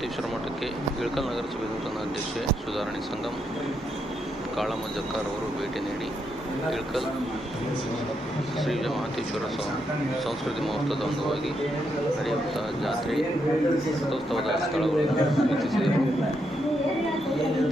ಮಹಾಂತೇಶ್ವರ ಮಠಕ್ಕೆ ಇಳಕಲ್ ನಗರಸಭೆ ನೂತನ ಅಧ್ಯಕ್ಷೆ ಸುಧಾರಣೆ ಸಂಗಮ್ ಕಾಳಮ್ಮ ಜಕ್ಕಾರ್ ಅವರು ಭೇಟಿ ನೀಡಿ ಇಳಕಲ್ ಶ್ರೀ ಮಹಾಂತೇಶ್ವರ ಸಂಸ್ಕೃತಿ ಮಹೋತ್ಸವದ ಅಂಗವಾಗಿ ನಡೆಯುವಂತಹ ಜಾತ್ರೆ ರಥೋತ್ಸವದ ಸ್ಥಳಗಳನ್ನು ವೀಕ್ಷಿಸಿದರು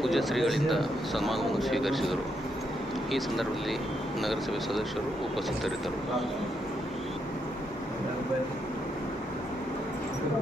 ಪೂಜಾ ಶ್ರೀಗಳಿಂದ ಸನ್ಮಾನವನ್ನು ಸ್ವೀಕರಿಸಿದರು ಈ ಸಂದರ್ಭದಲ್ಲಿ ನಗರಸಭೆ ಸದಸ್ಯರು ಉಪಸ್ಥಿತರಿದ್ದರು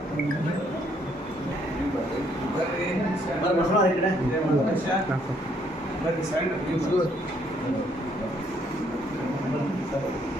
Thank you.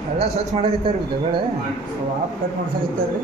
ಎಲ್ಲ ಸ್ವಚ್ಛ ಮಾಡಕತ್ತಾರ ರೀ ಬೇಳೆ ಆಫ್ ಕಟ್ ಮಾಡ್ಸಕತ್ತಾರ. ರೀ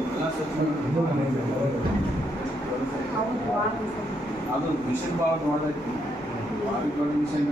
ಅದು ಮಿಷನ್ ಭಾಳ ನೋಡೈತಿ ಮಿಷನ್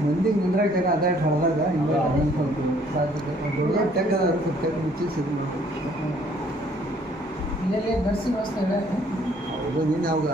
ನಿಂದ್ರಾಗ ನಿಂದ್ರಾಕ ಅದೇ ಹೊಡೆದಾಗ ಹಿಂಗೆ ಸಾಧ್ಯತೆ ತೆಗ್ ಅದ ಸ್ವಲ್ಪ ತೆಗ್ ಮುಚ್ಚಿಸಿ ಇದು. ಮಾಡ್ಬೇಕು. ಇಲ್ಲೇ ಬರ್ಸಿ ವ್ಯವಸ್ಥೆ ನೀನು ಅವಾಗ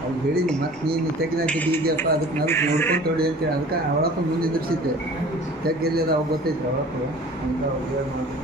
ಅವ್ರು ಹೇಳಿದ್ನಿ ಮತ್ತೆ ನೀನು ತೆಗ್ದಾಕಿದ್ದು ಇದೆಯಪ್ಪ ಅದಕ್ಕೆ ನಾವು ನೋಡ್ಕೊಂಡು ತೊಡಿ ಅಂತೇಳಿ ಅದಕ್ಕೆ ಅವಳಪ್ಪ ಮುಂದೆ ನಿಂದಿರ್ಸಿದ್ದೆ ತೆಗ್ ಎಲ್ಲಿ ಅದ ಅವಾಗ ಗೊತ್ತೈತೆ ಅವಳಪ್ಪ ಅಂತ ಅವ್ರು ಹೇಳಿ ಮಾಡಿ.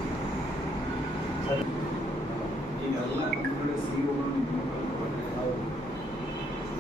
ಈಗೆಲ್ಲ ನಮ್ಮ ಕಡೆ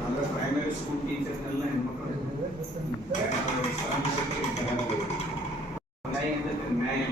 ಅಂದ್ರೆ ಪ್ರೈಮರಿ ಸ್ಕೂಲ್ ಟೀಚರ್ನೆಲ್ಲ ಹೆಣ್ಮಕ್ಳು ನ್ಯಾಯ